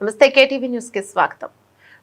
నమస్తే కేటీవీ న్యూస్కి స్వాగతం.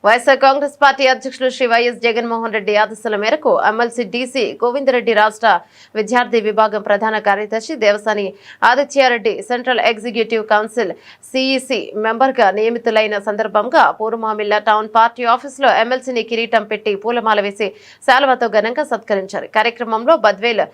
వైఎస్ఆర్ కాంగ్రెస్ పార్టీ అధ్యక్షులు శ్రీ వైఎస్ జగన్మోహన్ రెడ్డి ఆదేశాల మేరకు ఎమ్మెల్సీ డీసీ గోవిందరెడ్డి రాష్ట్ర విద్యార్థి విభాగం ప్రధాన కార్యదర్శి Devasani Aditya Reddy central executive council CEC మెంబర్గా నియమితులైన సందర్భంగా పూర్వమామిల్ల టౌన్ పార్టీ ఆఫీసులో ఎమ్మెల్సీని కిరీటం పెట్టి పూలమాల వేసి శాలువతో ఘనంగా సత్కరించారు. కార్యక్రమంలో బద్వేల్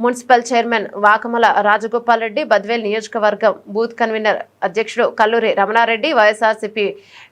మున్సిపల్ చైర్మన్ వాకమల రాజగోపాల్ రెడ్డి బద్వేల్ నియోజకవర్గం బూత్ కన్వీనర్ అధ్యక్షుడు కల్లూరి రమణారెడ్డి వైఎస్ఆర్సీపీ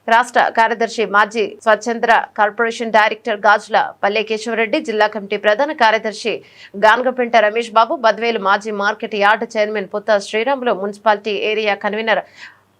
రాష్ట్ర కార్యదర్శి మాజీ స్వచ్ఛంద్ర కార్పొరేషన్ డైరెక్టర్ గాజుల పల్లె కేశవరెడ్డి జిల్లా కమిటీ ప్రధాన కార్యదర్శి గాన్గపెంట రమేష్ బాబు బద్వేలు మాజీ market yard chairman Putta Sriramulu municipality area convener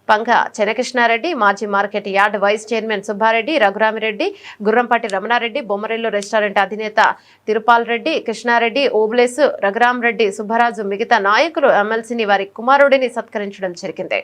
Panka Chenakrishna Reddy మాజీ market yard vice chairman Subba Reddy Raghurami Reddy Gurrampati Ramana Reddy Bommarellu restaurant అధినేత తిరుపాల్ రెడ్డి కృష్ణారెడ్డి ఓబ్లేసు రఘురామరెడ్డి సుబ్బరాజు మిగతా నాయకులు ఎమ్మెల్సీని వారి కుమారుడిని సత్కరించడం జరిగింది.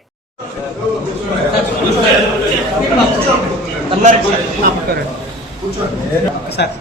సార్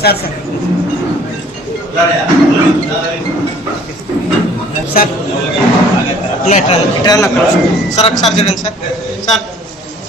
సార్ సార్ సార్ ఇట్లా ఇట్లా సార్ ఒకసారి చూడండి సార్ సార్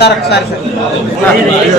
సార్ ఒకసారి సార్.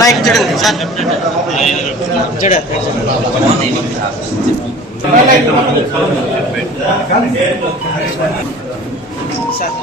లైక్ చూడండి సార్. చూడండి సార్.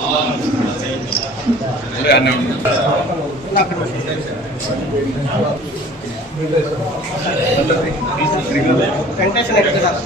వెంకటేశ్వర ఎక్కడ సార్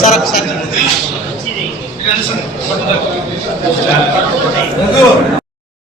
సార్ ఒకసారి